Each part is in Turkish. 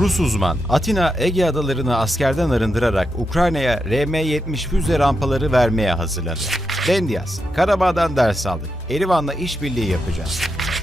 Rus uzman Atina Ege adalarını askerden arındırarak Ukrayna'ya RM-70 füze rampaları vermeye hazırlanıyor. Dendias, Karabağ'dan ders aldık. Erivan'la işbirliği yapacağız.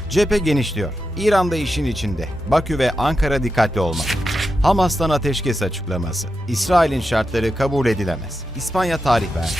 Cephe genişliyor. İran'da işin içinde. Bakü ve Ankara dikkatli olmalı. Hamas'tan ateşkes açıklaması. İsrail'in şartları kabul edilemez. İspanya tarih verdi.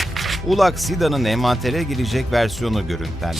Ulak Sida'nın envantere girecek versiyonu görüntülendi.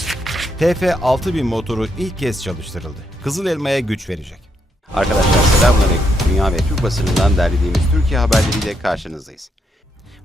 TF6000 motoru ilk kez çalıştırıldı. Kızıl Elma'ya güç verecek. Arkadaşlar selamünaleyküm. Dünya ve Türk basınından derlediğimiz Türkiye haberleriyle karşınızdayız.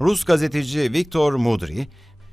Rus gazeteci Viktor Mudry,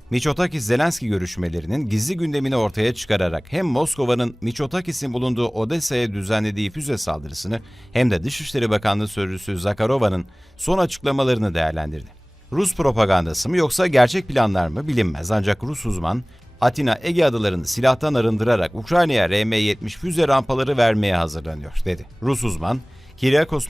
Miçotakis Zelenski görüşmelerinin gizli gündemini ortaya çıkararak hem Moskova'nın Miçotakis'in bulunduğu Odessa'ya düzenlediği füze saldırısını hem de Dışişleri Bakanlığı Sözcüsü Zakarova'nın son açıklamalarını değerlendirdi. Rus propagandası mı yoksa gerçek planlar mı bilinmez ancak Rus uzman Atina Ege adalarını silahtan arındırarak Ukrayna'ya RM-70 füze rampaları vermeye hazırlanıyor dedi. Rus uzman, Kyriakos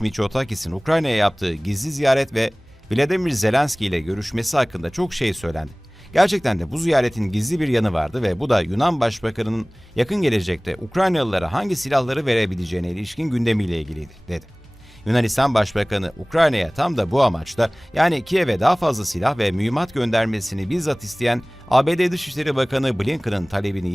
Mitsotakis'in Ukrayna'ya yaptığı gizli ziyaret ve Vladimir Zelenski ile görüşmesi hakkında çok şey söylendi. Gerçekten de bu ziyaretin gizli bir yanı vardı ve bu da Yunan Başbakanı'nın yakın gelecekte Ukraynalılara hangi silahları verebileceğine ilişkin gündemiyle ilgiliydi, dedi. Yunanistan Başbakanı Ukrayna'ya tam da bu amaçla yani Kiev'e daha fazla silah ve mühimmat göndermesini bizzat isteyen ABD Dışişleri Bakanı Blinken'ın talebini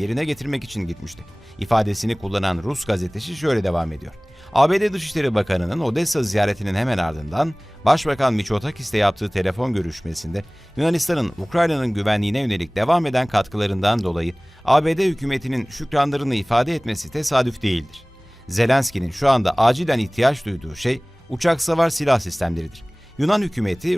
yerine getirmek için gitmişti. İfadesini kullanan Rus gazeteci şöyle devam ediyor. ABD Dışişleri Bakanı'nın Odessa ziyaretinin hemen ardından Başbakan Mitsotakis'le yaptığı telefon görüşmesinde Yunanistan'ın Ukrayna'nın güvenliğine yönelik devam eden katkılarından dolayı ABD hükümetinin şükranlarını ifade etmesi tesadüf değildir. Zelenski'nin şu anda acilen ihtiyaç duyduğu şey uçak savar silah sistemleridir. Yunan hükümeti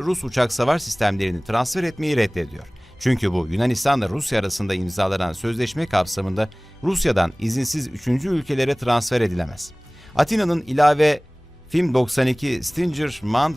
Rus uçak savar sistemlerini transfer etmeyi reddediyor. Çünkü bu Yunanistan'la Rusya arasında imzalanan sözleşme kapsamında Rusya'dan izinsiz üçüncü ülkelere transfer edilemez. Atina'nın ilave Film 92 Stinger Mount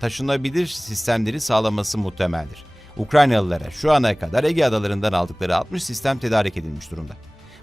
taşınabilir sistemleri sağlaması muhtemeldir. Ukraynalılara şu ana kadar Ege adalarından aldıkları 60 sistem tedarik edilmiş durumda.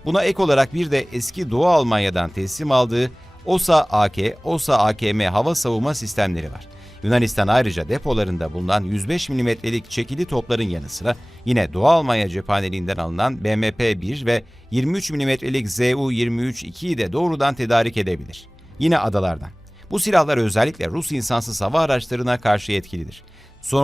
Buna ek olarak bir de eski Doğu Almanya'dan teslim aldığı OSA-AK, OSA-AKM hava savunma sistemleri var. Yunanistan ayrıca depolarında bulunan 105 milimetrelik çekili topların yanı sıra yine Doğu Almanya cephaneliğinden alınan BMP-1 ve 23 milimetrelik ZU-23-2'yi de doğrudan tedarik edebilir. Yine adalardan. Bu silahlar özellikle Rus insansız hava araçlarına karşı etkilidir. Son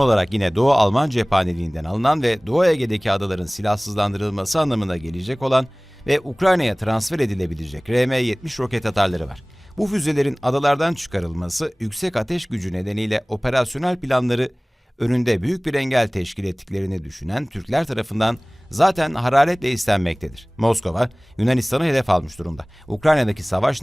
olarak yine Doğu Alman cephaneliğinden alınan ve Doğu Ege'deki adaların silahsızlandırılması anlamına gelecek olan ve Ukrayna'ya transfer edilebilecek RM-70 roket atarları var. Bu füzelerin adalardan çıkarılması yüksek ateş gücü nedeniyle operasyonel planları önünde büyük bir engel teşkil ettiklerini düşünen Türkler tarafından zaten hararetle istenmektedir. Moskova, Yunanistan'ı hedef almış durumda. Ukrayna'daki savaş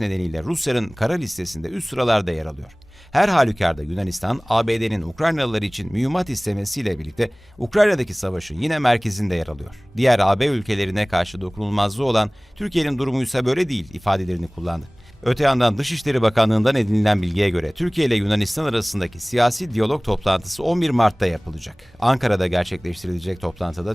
nedeniyle Rusya'nın kara listesinde üst sıralarda yer alıyor. Her halükarda Yunanistan, ABD'nin Ukraynalılar için mühimmat istemesiyle birlikte Ukrayna'daki savaşın yine merkezinde yer alıyor. Diğer AB ülkelerine karşı dokunulmazlığı olan Türkiye'nin durumu ise böyle değil ifadelerini kullandı. Öte yandan Dışişleri Bakanlığı'ndan edinilen bilgiye göre Türkiye ile Yunanistan arasındaki siyasi diyalog toplantısı 11 Mart'ta yapılacak. Ankara'da gerçekleştirilecek toplantıda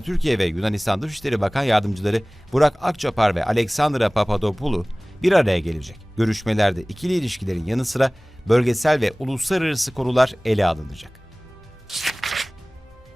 Türkiye ve Yunanistan Dışişleri Bakan Yardımcıları Burak Akçapar ve Alexandra Papadopoulou bir araya gelecek. Görüşmelerde ikili ilişkilerin yanı sıra bölgesel ve uluslararası konular ele alınacak.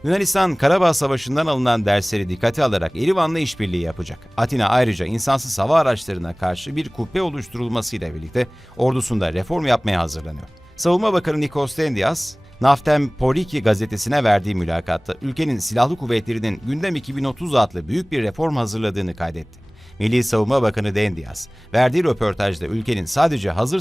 Yunanistan Karabağ Savaşı'ndan alınan dersleri dikkate alarak Erivan'la işbirliği yapacak. Atina ayrıca insansız hava araçlarına karşı bir kubbe oluşturulmasıyla birlikte ordusunda reform yapmaya hazırlanıyor. Savunma Bakanı Nikos Dendias, Naftem Poliki gazetesine verdiği mülakatta ülkenin silahlı kuvvetlerinin Gündem 2030 adlı büyük bir reform hazırladığını kaydetti. Milli Savunma Bakanı Dendias, verdiği röportajda ülkenin sadece hazır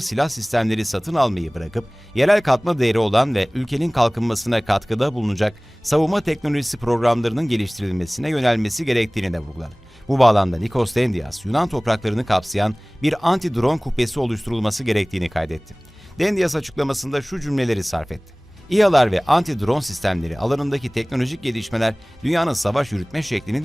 silah sistemleri satın almayı bırakıp yerel katma değeri olan ve ülkenin kalkınmasına katkıda bulunacak savunma teknolojisi programlarının geliştirilmesine yönelmesi gerektiğini de vurguladı. Bu bağlamda Nikos Dendias, Yunan topraklarını kapsayan bir anti-drone kubbesi oluşturulması gerektiğini kaydetti. Dendias açıklamasında şu cümleleri sarf etti. İHA'lar ve anti-drone sistemleri alanındaki teknolojik gelişmeler dünyanın savaş yürütme şeklini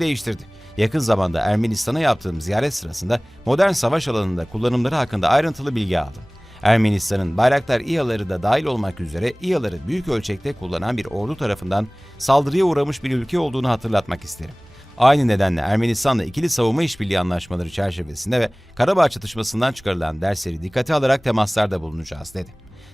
değiştirdi. Yakın zamanda Ermenistan'a yaptığım ziyaret sırasında modern savaş alanında kullanımları hakkında ayrıntılı bilgi aldım. Ermenistan'ın Bayraktar İHA'ları da dahil olmak üzere İHA'ları büyük ölçekte kullanan bir ordu tarafından saldırıya uğramış bir ülke olduğunu hatırlatmak isterim. Aynı nedenle Ermenistan'la ikili savunma işbirliği anlaşmaları çerçevesinde ve Karabağ çatışmasından çıkarılan dersleri dikkate alarak temaslarda bulunacağız dedi.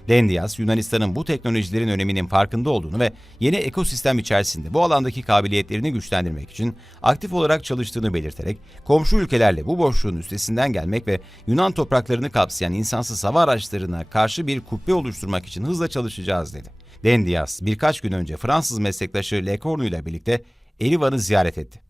Dendias, Yunanistan'ın bu teknolojilerin öneminin farkında olduğunu ve yeni ekosistem içerisinde bu alandaki kabiliyetlerini güçlendirmek için aktif olarak çalıştığını belirterek, komşu ülkelerle bu boşluğun üstesinden gelmek ve Yunan topraklarını kapsayan insansız hava araçlarına karşı bir kubbe oluşturmak için hızla çalışacağız dedi. Dendias, birkaç gün önce Fransız meslektaşı Lecornu ile birlikte Erivan'ı ziyaret etti.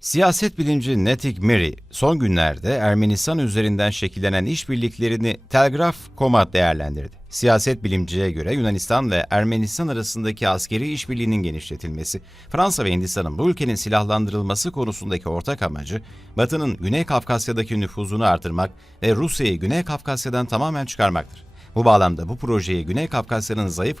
Siyaset bilimci Netik Miri, son günlerde Ermenistan üzerinden şekillenen işbirliklerini Telgraf.com'a değerlendirdi. Siyaset bilimciye göre Yunanistan ve Ermenistan arasındaki askeri işbirliğinin genişletilmesi, Fransa ve Hindistan'ın bu ülkenin silahlandırılması konusundaki ortak amacı, Batı'nın Güney Kafkasya'daki nüfuzunu artırmak ve Rusya'yı Güney Kafkasya'dan tamamen çıkarmaktır. Bu bağlamda bu projeyi Güney Kafkasya'nın zayıf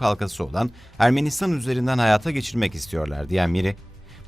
halkası olan Ermenistan üzerinden hayata geçirmek istiyorlar diyen Miri,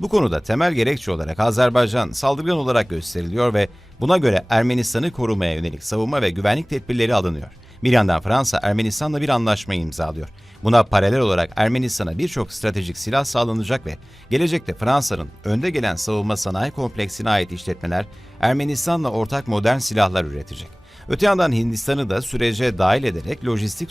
bu konuda temel gerekçe olarak Azerbaycan saldırgan olarak gösteriliyor ve buna göre Ermenistan'ı korumaya yönelik savunma ve güvenlik tedbirleri alınıyor. Bir yandan Fransa Ermenistan'la bir anlaşma imzalıyor. Buna paralel olarak Ermenistan'a birçok stratejik silah sağlanacak ve gelecekte Fransa'nın önde gelen savunma sanayi kompleksine ait işletmeler Ermenistan'la ortak modern silahlar üretecek. Öte yandan Hindistan'ı da sürece dahil ederek lojistik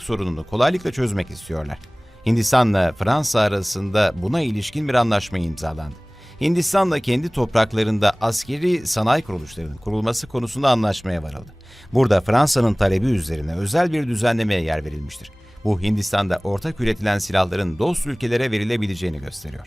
sorununu kolaylıkla çözmek istiyorlar. Hindistan'la Fransa arasında buna ilişkin bir anlaşma imzalandı. Hindistan'la kendi topraklarında askeri sanayi kuruluşlarının kurulması konusunda anlaşmaya varıldı. Burada Fransa'nın talebi üzerine özel bir düzenlemeye yer verilmiştir. Bu Hindistan'da ortak üretilen silahların dost ülkelere verilebileceğini gösteriyor.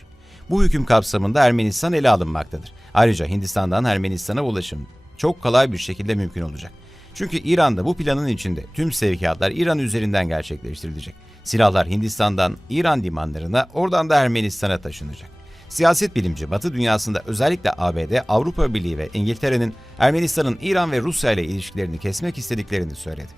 Bu hüküm kapsamında Ermenistan ele alınmaktadır. Ayrıca Hindistan'dan Ermenistan'a ulaşım çok kolay bir şekilde mümkün olacak. Çünkü İran'da bu planın içinde tüm sevkiyatlar İran üzerinden gerçekleştirilecek. Silahlar Hindistan'dan İran limanlarına, oradan da Ermenistan'a taşınacak. Siyaset bilimci Batı dünyasında özellikle ABD, Avrupa Birliği ve İngiltere'nin Ermenistan'ın İran ve Rusya ile ilişkilerini kesmek istediklerini söyledi.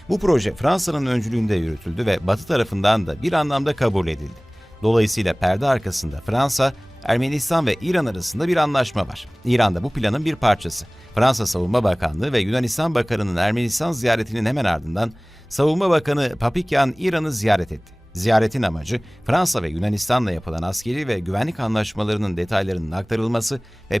Bu proje Fransa'nın öncülüğünde yürütüldü ve Batı tarafından da bir anlamda kabul edildi. Dolayısıyla perde arkasında Fransa, Ermenistan ve İran arasında bir anlaşma var. İran da bu planın bir parçası. Fransa Savunma Bakanlığı ve Yunanistan Bakanı'nın Ermenistan ziyaretinin hemen ardından Savunma Bakanı Papikyan İran'ı ziyaret etti. Ziyaretin amacı Fransa ve Yunanistan'la yapılan askeri ve güvenlik anlaşmalarının detaylarının aktarılması ve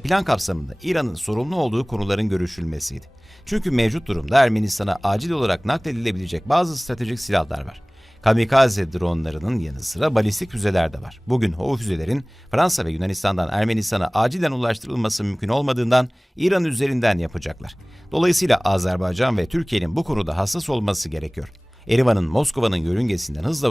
plan kapsamında İran'ın sorumlu olduğu konuların görüşülmesiydi. Çünkü mevcut durumda Ermenistan'a acil olarak nakledilebilecek bazı stratejik silahlar var. Kamikaze dronlarının yanı sıra balistik füzeler de var. Bugün o füzelerin Fransa ve Yunanistan'dan Ermenistan'a acilen ulaştırılması mümkün olmadığından İran üzerinden yapacaklar. Dolayısıyla Azerbaycan ve Türkiye'nin bu konuda hassas olması gerekiyor. Erivan'ın Moskova'nın yörüngesinden hızla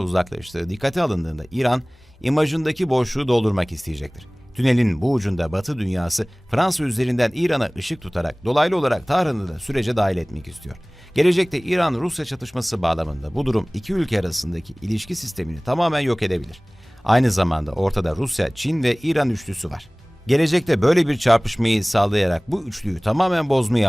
uzaklaştığı dikkate alındığında İran, imajındaki boşluğu doldurmak isteyecektir. Tünelin bu ucunda Batı dünyası Fransa üzerinden İran'a ışık tutarak dolaylı olarak Tahran'ı da sürece dahil etmek istiyor. Gelecekte İran-Rusya çatışması bağlamında bu durum iki ülke arasındaki ilişki sistemini tamamen yok edebilir. Aynı zamanda ortada Rusya, Çin ve İran üçlüsü var. Gelecekte böyle bir çarpışmayı sağlayarak bu üçlüyü tamamen bozmayı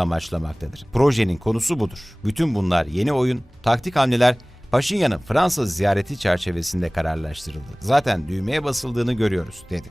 amaçlamaktadır. Projenin konusu budur. Bütün bunlar yeni oyun, taktik hamleler, Paşinyan'ın Fransa ziyareti çerçevesinde kararlaştırıldı. Zaten düğmeye basıldığını görüyoruz, dedi.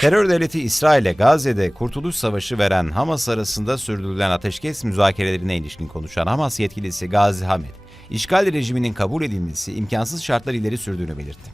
Terör devleti İsrail'e Gazze'de Kurtuluş Savaşı veren Hamas arasında sürdürülen ateşkes müzakerelerine ilişkin konuşan Hamas yetkilisi Gazi Hamed, işgal rejiminin kabul edilmesi imkansız şartlar ileri sürdüğünü belirtti.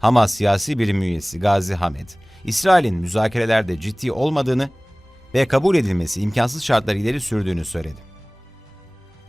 Hamas siyasi birim üyesi Gazi Hamed, İsrail'in müzakerelerde ciddi olmadığını ve kabul edilmesi imkansız şartlar ileri sürdüğünü söyledi.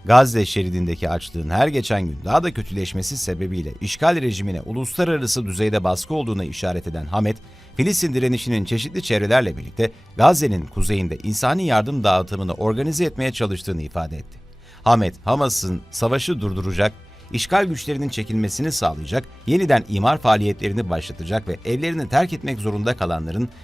Gazze şeridindeki açlığın her geçen gün daha da kötüleşmesi sebebiyle işgal rejimine uluslararası düzeyde baskı olduğuna işaret eden Hamed, Filistin direnişinin çeşitli çevrelerle birlikte Gazze'nin kuzeyinde insani yardım dağıtımını organize etmeye çalıştığını ifade etti. Hamed, Hamas'ın savaşı durduracak, işgal güçlerinin çekilmesini sağlayacak, yeniden imar faaliyetlerini başlatacak ve evlerini terk etmek zorunda kalanların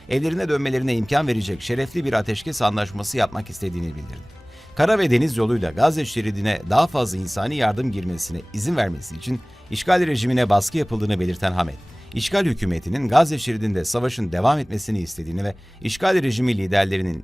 evlerine dönmelerine imkan verecek şerefli bir ateşkes anlaşması yapmak istediğini bildirdi. Kara ve deniz yoluyla Gazze şeridine daha fazla insani yardım girmesine izin vermesi için işgal rejimine baskı yapıldığını belirten Hamed, işgal hükümetinin Gazze şeridinde savaşın devam etmesini istediğini ve işgal rejimi liderlerinin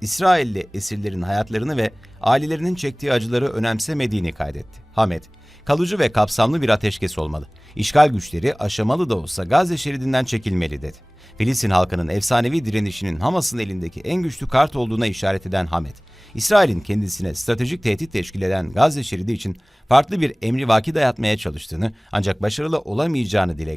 İsrailli esirlerin hayatlarını ve ailelerinin çektiği acıları önemsemediğini kaydetti. Hamed, kalıcı ve kapsamlı bir ateşkes olmalı. İşgal güçleri aşamalı da olsa Gazze şeridinden çekilmeli dedi. Filistin halkının efsanevi direnişinin Hamas'ın elindeki en güçlü kart olduğuna işaret eden Hamed, İsrail'in kendisine stratejik tehdit teşkil eden Gazze şeridi için farklı bir emri vaki dayatmaya çalıştığını ancak başarılı olamayacağını dile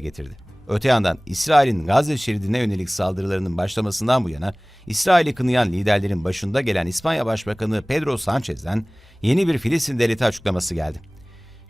getirdi. Öte yandan İsrail'in Gazze şeridine yönelik saldırılarının başlamasından bu yana İsrail'i kınayan liderlerin başında gelen İspanya Başbakanı Pedro Sanchez'den yeni bir Filistin devleti açıklaması geldi.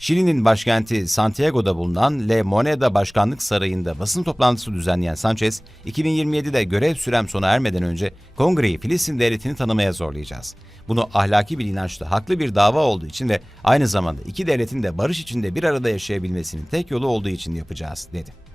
Şili'nin başkenti Santiago'da bulunan Le Moneda Başkanlık Sarayı'nda basın toplantısı düzenleyen Sanchez, 2027'de görev sürem sona ermeden önce Kongre'yi Filistin devletini tanımaya zorlayacağız. Bunu ahlaki bir inançla haklı bir dava olduğu için ve aynı zamanda iki devletin de barış içinde bir arada yaşayabilmesinin tek yolu olduğu için yapacağız, dedi.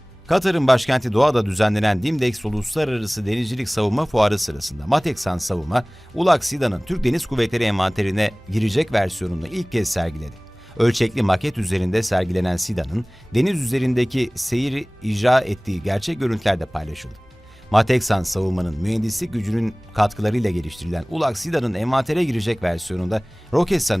Katar'ın başkenti Doha'da düzenlenen Dimdex Uluslararası Denizcilik Savunma Fuarı sırasında Mateksan Savunma, Ulak Sida'nın Türk Deniz Kuvvetleri envanterine girecek versiyonunu ilk kez sergiledi. Ölçekli maket üzerinde sergilenen Sida'nın deniz üzerindeki seyri icra ettiği gerçek görüntülerde paylaşıldı. Mateksan savunmanın mühendislik gücünün katkılarıyla geliştirilen Ulak Sida'nın envantere girecek versiyonunda Roketsan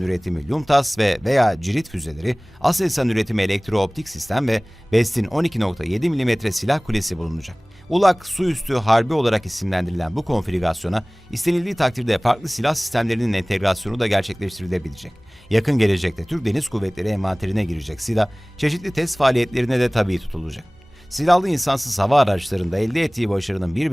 üretimi Lumtas ve veya Cirit füzeleri, Aselsan üretimi elektrooptik sistem ve Best'in 12.7 mm silah kulesi bulunacak. Ulak su üstü harbi olarak isimlendirilen bu konfigürasyona istenildiği takdirde farklı silah sistemlerinin entegrasyonu da gerçekleştirilebilecek. Yakın gelecekte Türk Deniz Kuvvetleri envanterine girecek SİDA, çeşitli test faaliyetlerine de tabi tutulacak. Silahlı insansız hava araçlarında elde ettiği başarının bir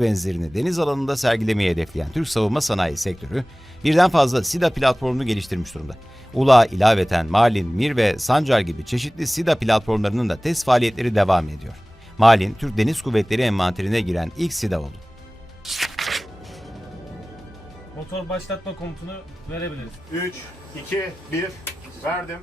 benzerini deniz alanında sergilemeyi hedefleyen Türk savunma sanayi sektörü birden fazla SİDA platformunu geliştirmiş durumda. Ula ilaveten Malin, Mir ve Sancar gibi çeşitli SİDA platformlarının da test faaliyetleri devam ediyor. Malin, Türk Deniz Kuvvetleri envanterine giren ilk SİDA oldu. Motor başlatma komutunu verebiliriz. 3, 2, 1, verdim.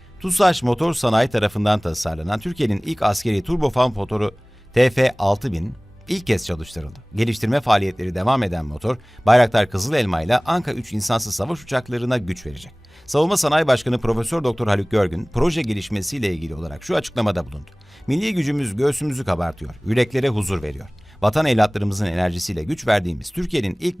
TUSAŞ Motor Sanayi tarafından tasarlanan Türkiye'nin ilk askeri turbofan motoru TF6000 ilk kez çalıştırıldı. Geliştirme faaliyetleri devam eden motor, Bayraktar Kızıl Elma ile Anka 3 insansız savaş uçaklarına güç verecek. Savunma Sanayi Başkanı Profesör Doktor Haluk Görgün, proje gelişmesiyle ilgili olarak şu açıklamada bulundu. Milli gücümüz göğsümüzü kabartıyor, yüreklere huzur veriyor. Vatan evlatlarımızın enerjisiyle güç verdiğimiz Türkiye'nin ilk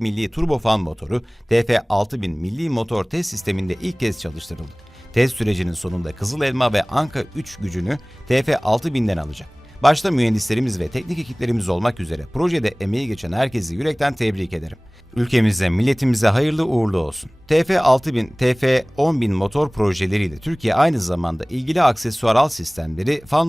milli turbofan motoru TF6000 milli motor test sisteminde ilk kez çalıştırıldı. Test sürecinin sonunda Kızıl Elma ve Anka 3 gücünü TF6000'den alacak. Başta mühendislerimiz ve teknik ekiplerimiz olmak üzere projede emeği geçen herkesi yürekten tebrik ederim. Ülkemize, milletimize hayırlı uğurlu olsun. TF6000, TF10000 motor projeleriyle Türkiye aynı zamanda ilgili aksesuaral sistemleri, fan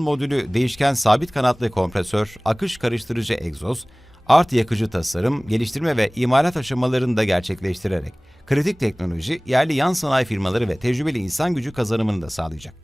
modülü, değişken sabit kanatlı kompresör, akış karıştırıcı egzoz, art yakıcı tasarım, geliştirme ve imalat aşamalarını da gerçekleştirerek kritik teknoloji, yerli yan sanayi firmaları ve tecrübeli insan gücü kazanımını da sağlayacak.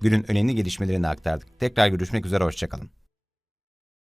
Günün önemli gelişmelerini aktardık. Tekrar görüşmek üzere, hoşçakalın.